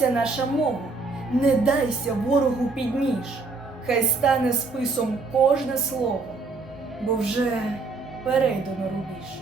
Бережися наша мова, не дайся ворогу під ніж, хай стане списом кожне слово, бо вже перейдено рубіж.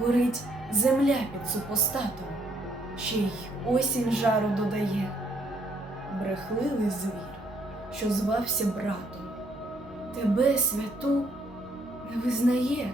Горить земля під супостатом, ще й осінь жару додає. Брехливий звір, що звався братом, тебе святу не визнає.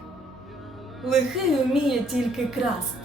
Лихий уміє тільки красти,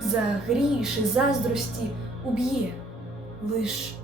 за гріш і заздрості уб'є. Лиш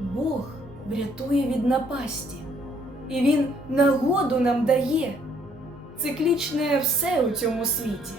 Бог врятує від напасті, і Він нагоду нам дає. Циклічне все у цьому світі,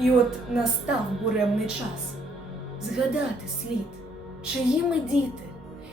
і от настав буремний час. Згадати слід, чиї ми діти,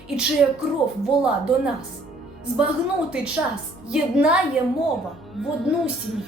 і чия кров вола до нас. Збагнути час єднає мова в одну сім'ю,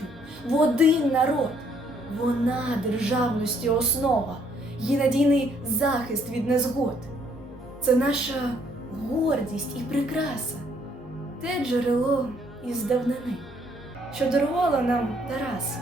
в один народ. Вона державності основа, її надійний захист від незгод. Це наша гордість і прикраса, те джерело із давнини, що дарувало нам Тараса,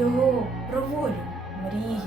його про волю, мрії,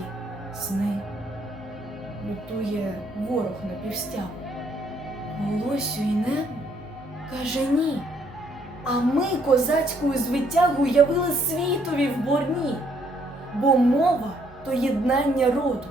сни. Лютує ворог на напівстяв. Голосю й небо каже ні. А ми козацькою звитягою явили світові в борні. Бо мова то єднання роду,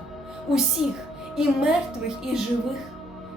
усіх і мертвих, і живих.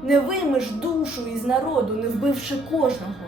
Не виймеш душу із народу, не вбивши кожного,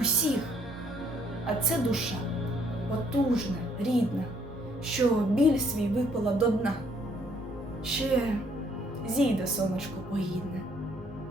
усіх. А це душа потужна, рідна, що біль свій випила до дна. Ще зійде сонечко погідне,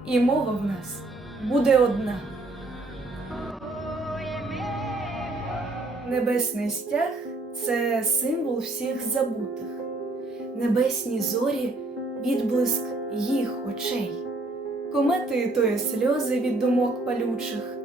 і мова в нас буде одна. Небесний стяг це символ всіх забутих, небесні зорі відблиск їх очей, комети то є сльози від думок палючих,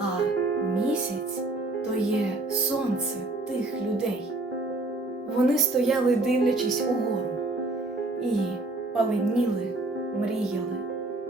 а місяць то є сонце тих людей. Вони стояли, дивлячись угору, і паленіли, мріяли,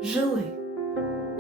жили,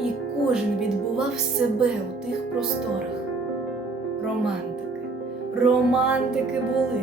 і кожен відбував себе у тих просторах. Романтики, романтики були,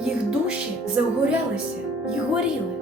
їх душі завгорялися й горіли,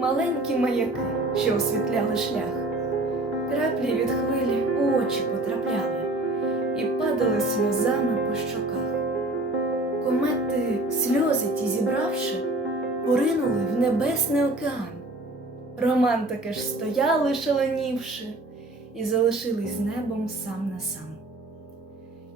маленькі маяки, що освітляли шлях. Краплі від хвилі у очі потрапляли і падали сльозами по щоках. Комети, сльози ті зібравши, поринули в небесний океан. Романтики ж стояли, шаленівши, і залишились з небом сам на сам.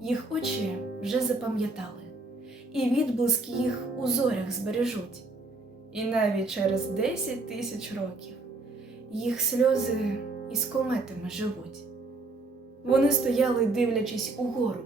Їх очі вже запам'ятали, і відблиск їх у зорях збережуть. І навіть через десять тисяч років їх сльози із кометами живуть. Вони стояли, дивлячись угору,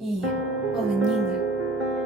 і паленіли,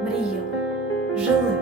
мріяли, жили,